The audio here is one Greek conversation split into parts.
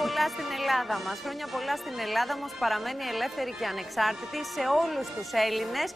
πολλά στην Ελλάδα μας. Χρόνια πολλά στην Ελλάδα μας παραμένει ελεύθερη και ανεξάρτητη σε όλους τους Έλληνες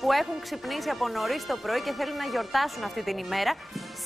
που έχουν ξυπνήσει από νωρίς το πρωί και θέλουν να γιορτάσουν αυτή την ημέρα.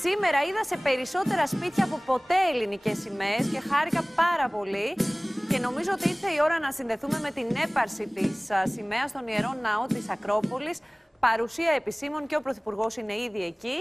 Σήμερα είδα σε περισσότερα σπίτια από ποτέ ελληνικές σημαίες και χάρηκα πάρα πολύ. Και νομίζω ότι ήρθε η ώρα να συνδεθούμε με την έπαρση της σημαίας στον ιερό ναό τη Ακρόπολης. Παρουσία επισήμων και ο Πρωθυπουργός είναι ήδη εκεί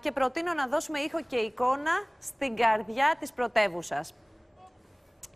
και προτείνω να δώσουμε ήχο και εικόνα στην καρδιά της πρωτεύουσας.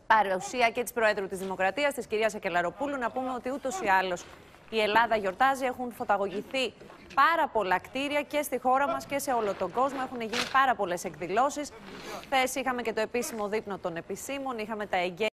Παρουσία και της Προέδρου της Δημοκρατίας, της κυρίας Ακελαροπούλου, να πούμε ότι ούτως ή άλλως η Ελλάδα γιορτάζει, έχουν φωταγωγηθεί πάρα πολλά κτίρια και στη χώρα μας και σε όλο τον κόσμο. Έχουν γίνει πάρα πολλές εκδηλώσεις. Χθες είχαμε και το επίσημο δείπνο των επισήμων, είχαμε τα εγγένεια.